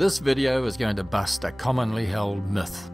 This video is going to bust a commonly held myth.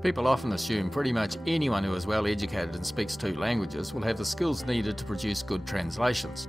People often assume pretty much anyone who is well educated and speaks two languages will have the skills needed to produce good translations.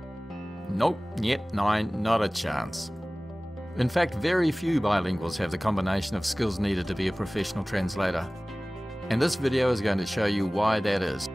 Nope, nyet nein, not a chance. In fact, very few bilinguals have the combination of skills needed to be a professional translator. And this video is going to show you why that is.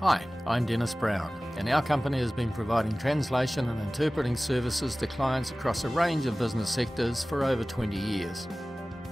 Hi, I'm Dennis Brown, and our company has been providing translation and interpreting services to clients across a range of business sectors for over 20 years.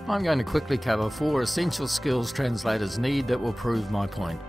I'm going to quickly cover four essential skills translators need that will prove my point.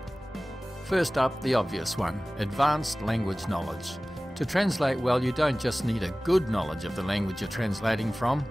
First up, the obvious one advanced language knowledge. To translate well, you don't just need a good knowledge of the language you're translating from.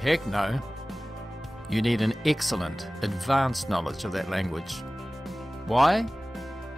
Heck no. You need an excellent, advanced knowledge of that language. Why?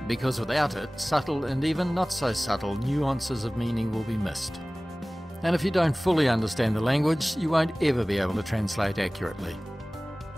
Because without it, subtle and even not so subtle nuances of meaning will be missed. And if you don't fully understand the language, you won't ever be able to translate accurately.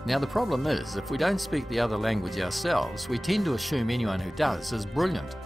Now the problem is, if we don't speak the other language ourselves, we tend to assume anyone who does is brilliant.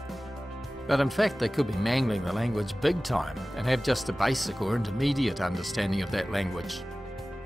But in fact, they could be mangling the language big time and have just a basic or intermediate understanding of that language.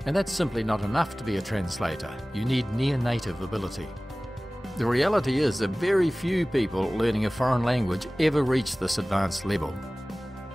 And that's simply not enough to be a translator. You need near native ability. The reality is that very few people learning a foreign language ever reach this advanced level.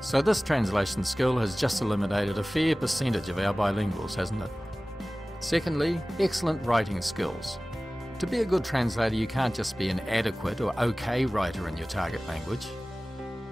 So this translation skill has just eliminated a fair percentage of our bilinguals, hasn't it? Secondly, excellent writing skills. To be a good translator, you can't just be an adequate or okay writer in your target language.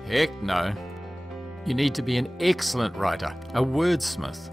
Heck no. You need to be an excellent writer, a wordsmith.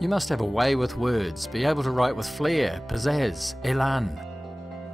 You must have a way with words, be able to write with flair, pizzazz, elan,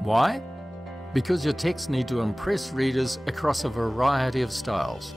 why? Because your texts need to impress readers across a variety of styles.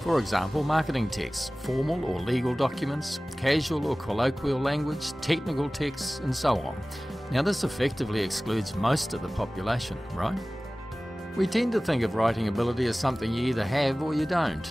For example, marketing texts, formal or legal documents, casual or colloquial language, technical texts, and so on. Now, this effectively excludes most of the population, right? We tend to think of writing ability as something you either have or you don't.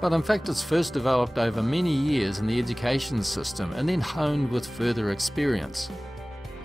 But in fact, it's first developed over many years in the education system and then honed with further experience.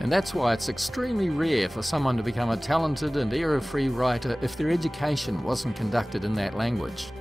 And that's why it's extremely rare for someone to become a talented and error-free writer if their education wasn't conducted in that language.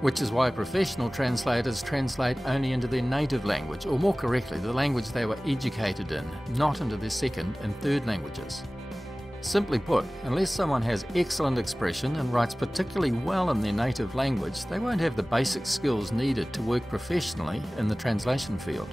Which is why professional translators translate only into their native language, or more correctly, the language they were educated in, not into their second and third languages. Simply put, unless someone has excellent expression and writes particularly well in their native language, they won't have the basic skills needed to work professionally in the translation field.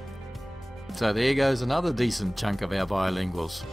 So there goes another decent chunk of our bilinguals.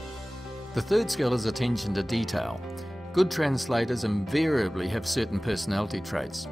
The third skill is attention to detail. Good translators invariably have certain personality traits.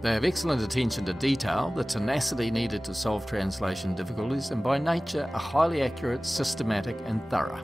They have excellent attention to detail, the tenacity needed to solve translation difficulties, and by nature are highly accurate, systematic, and thorough.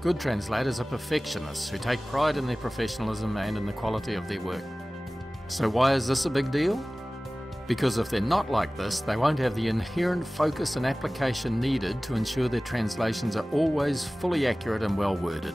Good translators are perfectionists who take pride in their professionalism and in the quality of their work. So why is this a big deal? Because if they're not like this, they won't have the inherent focus and application needed to ensure their translations are always fully accurate and well worded.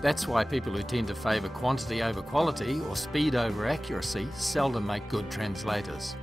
That's why people who tend to favour quantity over quality or speed over accuracy seldom make good translators.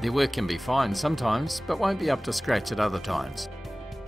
Their work can be fine sometimes, but won't be up to scratch at other times.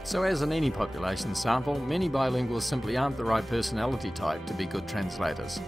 So as in any population sample, many bilinguals simply aren't the right personality type to be good translators.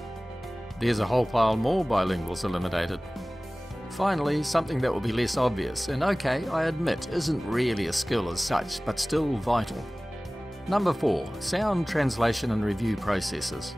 There's a whole pile more bilinguals eliminated, Finally, something that will be less obvious, and okay, I admit, isn't really a skill as such, but still vital. Number 4. Sound translation and review processes.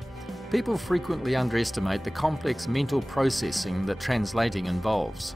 People frequently underestimate the complex mental processing that translating involves.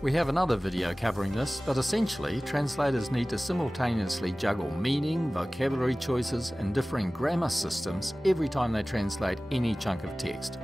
We have another video covering this, but essentially, translators need to simultaneously juggle meaning, vocabulary choices, and differing grammar systems every time they translate any chunk of text.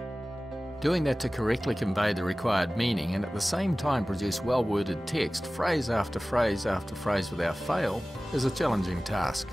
Doing that to correctly convey the required meaning and at the same time produce well-worded text, phrase after phrase after phrase without fail, is a challenging task.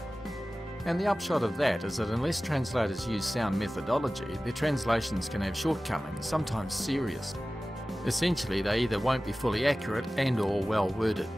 And the upshot of that is that unless translators use sound methodology, their translations can have shortcomings, sometimes serious. Essentially, they either won't be fully accurate and or well worded.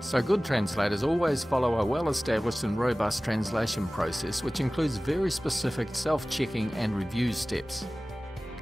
So good translators always follow a well-established and robust translation process which includes very specific self-checking and review steps.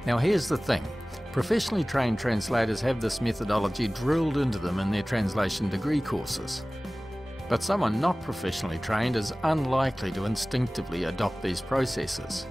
Now here's the thing. Professionally trained translators have this methodology drilled into them in their translation degree courses. But someone not professionally trained is unlikely to instinctively adopt these processes.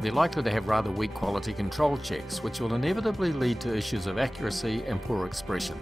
they're likely to have rather weak quality control checks, which will inevitably lead to issues of accuracy and poor expression.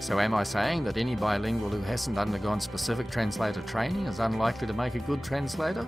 So am I saying that any bilingual who hasn't undergone specific translator training is unlikely to make a good translator?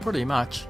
Pretty much.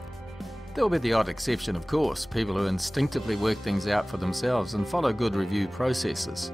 There'll be the odd exception, of course, people who instinctively work things out for themselves and follow good review processes.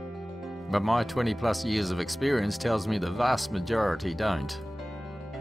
But my 20 plus years of experience tells me the vast majority don't.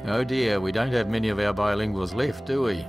Oh dear, we don't have many of our bilinguals left, do we?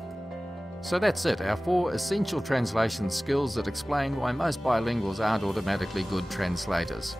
So that's it, our four essential translation skills that explain why most bilinguals aren't automatically good translators.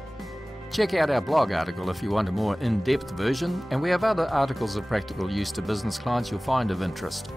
Check out our blog article if you want a more in-depth version, and we have other articles of practical use to business clients you'll find of interest.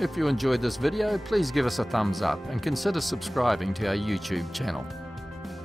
If you enjoyed this video, please give us a thumbs up and consider subscribing to our YouTube channel.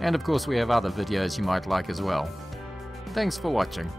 And of course we have other videos you might like as well. Thanks for watching.